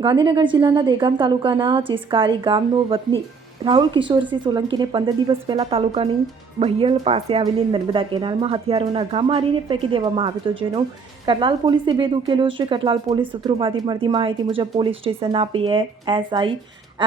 ગાંધીનગર જિલ્લાના દેગામ તાલુકાના ચિસ્કારી ગામનો વતની રાહુલ કિશોરસિંહ સોલંકીને પંદર દિવસ પહેલા તાલુકાની બહિયલ પાસે આવેલી નર્મદા કેનાલમાં હથિયારોના ઘા મારીને ફેંકી દેવામાં આવ્યો હતો, જેનો કટલાલ પોલીસે ભેદ ઉકેલ્યો છે. કટલાલ પોલીસ સૂત્રોમાંથી મળતી માહિતી મુજબ, પોલીસ સ્ટેશનના પીએ એસઆઈ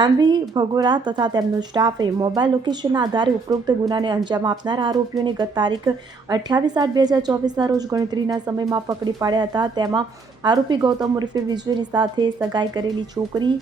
એમવી ભગોરા તથા તેમનો સ્ટાફે મોબાઈલ લોકેશનના આધારે ઉપરોક્ત ગુનાને અંજામ આપનાર આરોપીઓને ગત તારીખ અઠ્યાવીસ આઠ બે હજાર ચોવીસના રોજ ગણતરીના સમયમાં પકડી પાડ્યા હતા. તેમાં આરોપી ગૌતમ ઉર્ફે વિજયની સાથે સગાઈ કરેલી છોકરી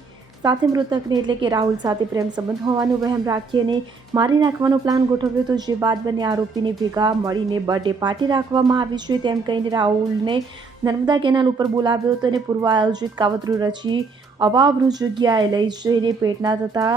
સાથે મૃતકને એટલે કે રાહુલ સાથે પ્રેમ સંબંધ હોવાનું વહેમ રાખી અને મારી નાખવાનો પ્લાન ગોઠવ્યો હતો, જે બાદ બંને આરોપીને ભેગા મળીને બર્થડે પાર્ટી રાખવામાં આવી છે. તેમ કહીને રાહુલને નર્મદા કેનાલ ઉપર બોલાવ્યો હતો અને પૂર્વ આયોજિત કાવતરું રચી અવાવરૂ જગ્યાએ લઈ જઈને પેટના તથા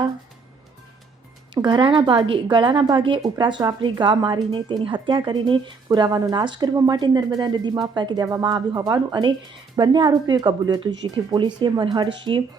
ઘરાના ભાગે, ગળાના ભાગે ઉપરા ચાપરી ગા મારીને તેની હત્યા કરીને પુરાવાનો નાશ કરવા માટે નર્મદા નદીમાં ફેંકી દેવામાં આવ્યું હોવાનું અને બંને આરોપીઓએ કબૂલ્યું હતું, જેથી પોલીસે મનહરસિંહ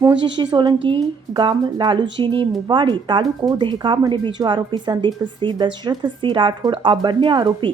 મોજીશી સોલંકી ગામ લાલુજીની મુવાડી તાલુકો દહેગામ અને બીજો આરોપી સંદીપસિંહ દશરથસિંહ રાઠોડ આ બંને આરોપી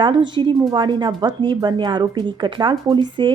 લાલુજીની મુવાડીના વતની બંને આરોપીની કટલાલ પોલીસે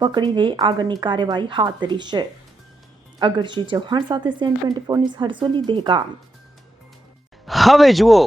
પકડીને આગળની કાર્યવાહી હાથ ધરી છે. અગરજી ચૌહાણ સાથે CN twenty four news Harsoli, Dahegam. હવે જુઓ,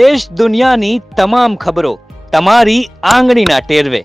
દેશ દુનિયાની તમામ ખબરો તમારી આંગળીના ટેરવે.